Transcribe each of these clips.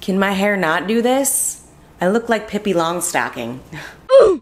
Can my hair not do this? I look like Pippi Longstocking.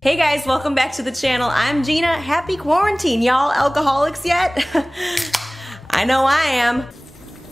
Hey guys, welcome back to the channel. I'm Gina. Happy quarantine, y'all. Alcoholics yet? I know I am.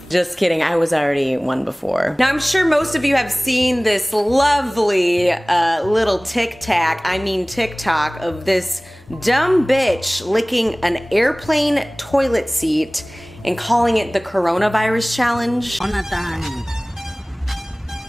Just kidding, I was already one before. Now I'm sure most of you have seen this lovely uh, little tic tac, I mean TikTok, of this dumb bitch licking an airplane toilet seat and calling it the coronavirus challenge.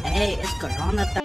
Hey, it's Corona time.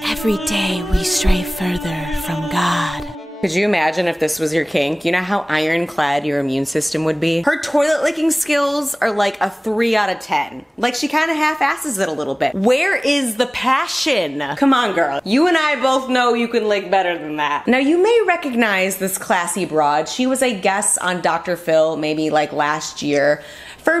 Every day we stray further from God. Could you imagine if this was your kink? You know how ironclad your immune system would be? Her toilet licking skills are like a 3 out of 10. Like she kind of half-asses it a little bit. Where is the passion? Come on girl. You and I both know you can lick better than that. Now you may recognize this classy broad. She was a guest on Dr. Phil maybe like last year for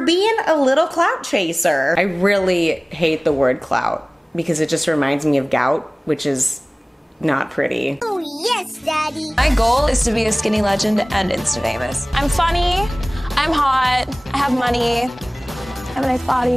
being a little clout chaser. I really hate the word clout because it just reminds me of gout, which is not pretty. Oh, yes, Daddy. My goal is to be a skinny legend and Insta famous. I'm funny, I'm hot, I have money, I have a nice body.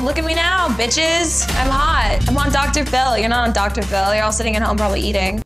Look at me now, bitches. I'm hot. I'm on Dr. Phil. You're not on Dr. Phil. You're all sitting at home probably eating.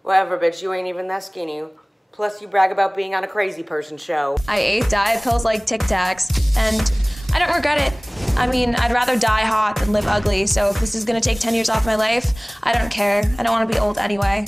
Whatever, bitch, you ain't even that skinny. Plus, you brag about being on a crazy person show. I ate diet pills like Tic Tacs, and I don't regret it. I mean, I'd rather die hot than live ugly, so if this is gonna take 10 years off my life, I don't care. I don't wanna be old anyway.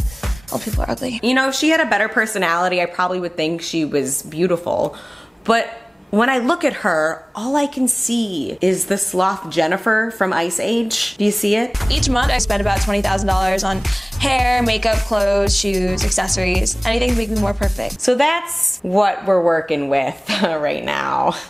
Old people are ugly. You know, if she had a better personality, I probably would think she was beautiful. But when I look at her, all I can see is the sloth Jennifer from Ice Age. Do you see it? Each month, I spend about $20,000 on hair, makeup, clothes, shoes, accessories, anything to make me more perfect. So that's what we're working with right now.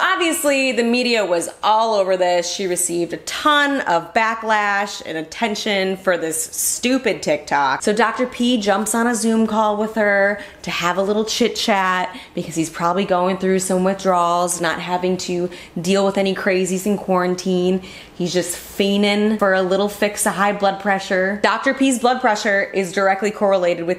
Obviously, the media was all over this. She received a ton of backlash and attention for this stupid TikTok. So Dr. P jumps on a Zoom call with her to have a little chit chat because he's probably going through some withdrawals, not having to deal with any crazies in quarantine. He's just feigning for a little fix of high blood pressure. Dr. P's blood pressure is directly correlated with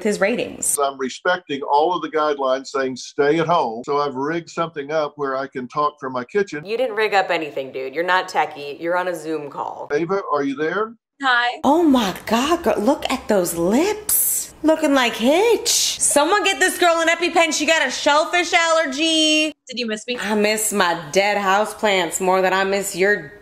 his ratings. I'm respecting all of the guidelines saying stay at home. So I've rigged something up where I can talk from my kitchen. You didn't rig up anything, dude. You're not techie. You're on a Zoom call. Ava, are you there? Hi. Oh my god, girl, look at those lips. Looking like Hitch. Someone get this girl an EpiPen. She got a shellfish allergy. Did you miss me? I miss my dead houseplants more than I miss your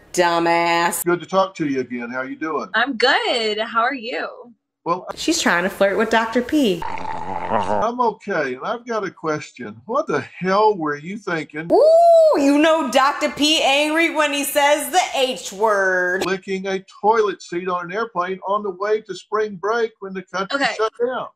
dumbass. Good to talk to you again. How you doing? I'm good. How are you? Well, She's trying to flirt with Dr. P. I'm okay. And I've got a question. What the hell were you thinking? Ooh, you know Dr. P angry when he says the H word. Licking a toilet seat on an airplane on the way to spring break when the country Okay. shut down.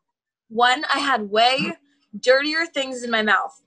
One, I had way dirtier things in my mouth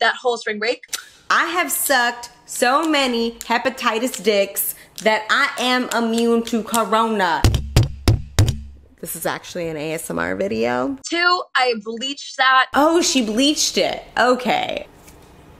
that whole spring break. I have sucked so many hepatitis dicks that I am immune to corona. This is actually an ASMR video. Two, I bleached that. Oh, she bleached it. Okay.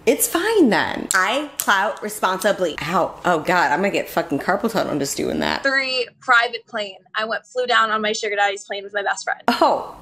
It's fine then. I clout responsibly. Ow. Oh god, I'm gonna get fucking carpal tunnel I'm just doing that. Three, private plane. I went flew down on my sugar daddy's plane with my best friend. Oh,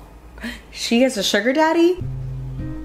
she has a sugar daddy?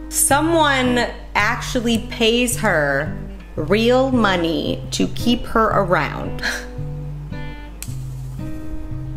Someone actually pays her real money to keep her around.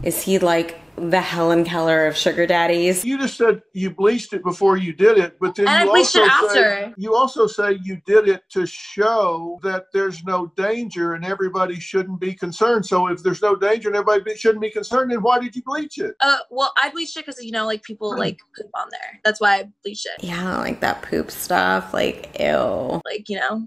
Is he like the Helen Keller of sugar daddies? You just said you bleached it before you did it, but then And you bleached also it say after. you also say you did it to show that there's no danger and everybody shouldn't be concerned. So if there's no danger and everybody be- shouldn't be concerned, then why did you bleach it? Uh, well, I bleached it because you know, like people like poop on there. That's why I bleached it. Yeah, I don't like that poop stuff. Like, ew. Like you know,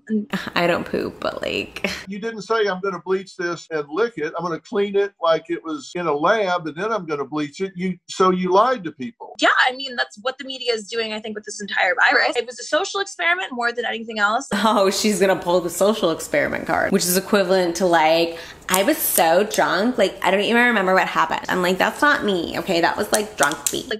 I don't poop, but like, You didn't say I'm going to bleach this and lick it. I'm going to clean it like it was in a lab, and then I'm going to bleach it. You so you lied to people. yeah, I mean that's what the media is doing. I think with this entire virus, it was a social experiment more than anything else. oh, she's gonna pull the social experiment card, which is equivalent to like, I was so drunk, like, I don't even remember what happened. I'm like, that's not me, okay? That was like drunk me. Like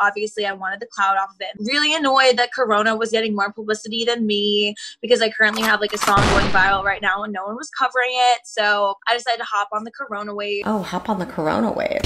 obviously, I wanted the clout off of it. Really annoyed that Corona was getting more publicity than me because I currently have like a song going viral right now and no one was covering it. So I decided to hop on the Corona wave. Oh, hop on the corona wave.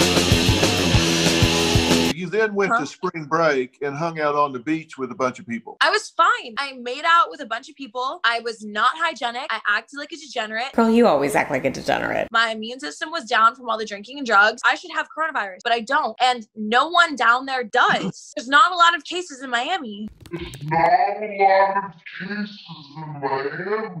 You then went to spring break and hung out on the beach with a bunch of people. I was fine. I made out with a bunch of people. I was not hygienic. I acted like a degenerate. Girl, you always act like a degenerate. My immune system was down from all the drinking and drugs. I should have coronavirus, but I don't. And no one down there does. There's not a lot of cases in Miami. There's not a lot of cases in Miami.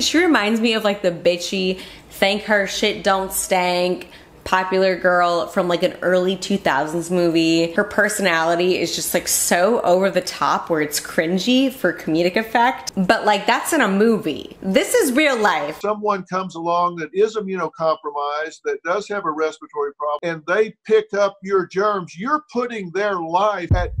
She reminds me of like the bitchy, thank her shit don't stank, popular girl from like an early 2000s movie. Her personality is just like so over the top where it's cringy for comedic effect, but like that's in a movie. This is real life. Someone comes along that is immunocompromised, that does have a respiratory problem, and they pick up your germs. You're putting their life at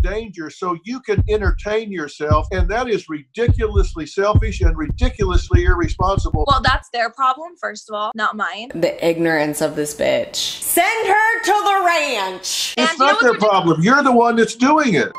danger so you can entertain yourself, and that is ridiculously selfish and ridiculously irresponsible. Well, that's their problem, first of all, not mine. The ignorance of this bitch. Send her to the ranch. And it's you know not their problem. You're the one that's doing it.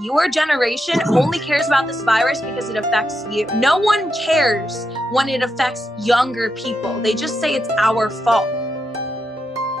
Your generation only cares about this virus because it affects you. No one cares when it affects younger people. They just say it's our fault.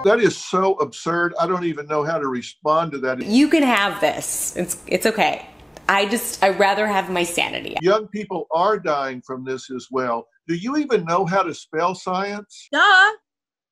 That is so absurd. I don't even know how to respond to that. You can have this. It's it's okay. I just I'd rather have my sanity. Young people are dying from this as well. Do you even know how to spell science? Duh.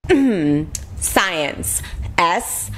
Science. S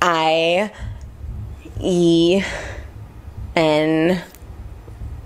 I E N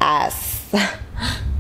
S.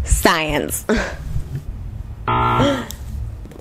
Science.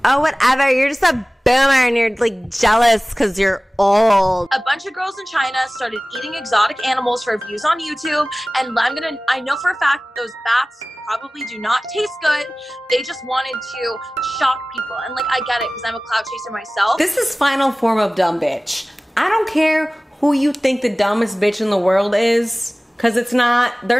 Oh, whatever. You're just a boomer and you're like jealous because you're old. A bunch of girls in China started eating exotic animals for views on YouTube, and I'm gonna, I know for a fact those bats probably do not taste good. They just wanted to shock people. And like, I get it because I'm a clout chaser myself. This is final form of dumb bitch. I don't care who you think the dumbest bitch in the world is, because it's not, they're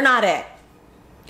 not it.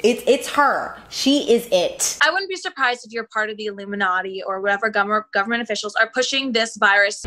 It's it's her. She is it. I wouldn't be surprised if you're part of the Illuminati or whatever government government officials are pushing this virus.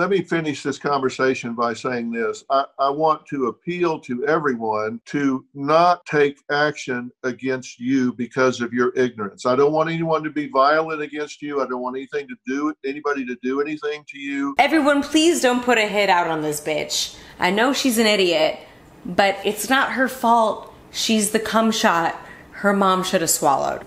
Let me finish this conversation by saying this. I, I want to appeal to everyone to not take action against you because of your ignorance. I don't want anyone to be violent against you. I don't want anything to do anybody to do anything to you. Everyone, please don't put a hit out on this bitch. I know she's an idiot, but it's not her fault. She's the cum shot her mom should have swallowed.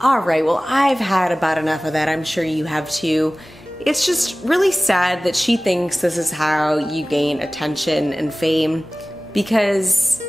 All right, well, I've had about enough of that. I'm sure you have too. It's just really sad that she thinks this is how you gain attention and fame because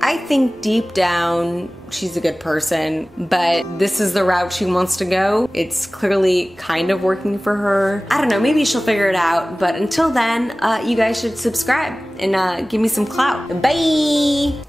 I think deep down she's a good person, but this is the route she wants to go. It's clearly kind of working for her. I don't know, maybe she'll figure it out, but until then, uh, you guys should subscribe and uh, give me some clout. Bye!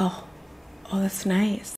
Oh, oh, that's nice.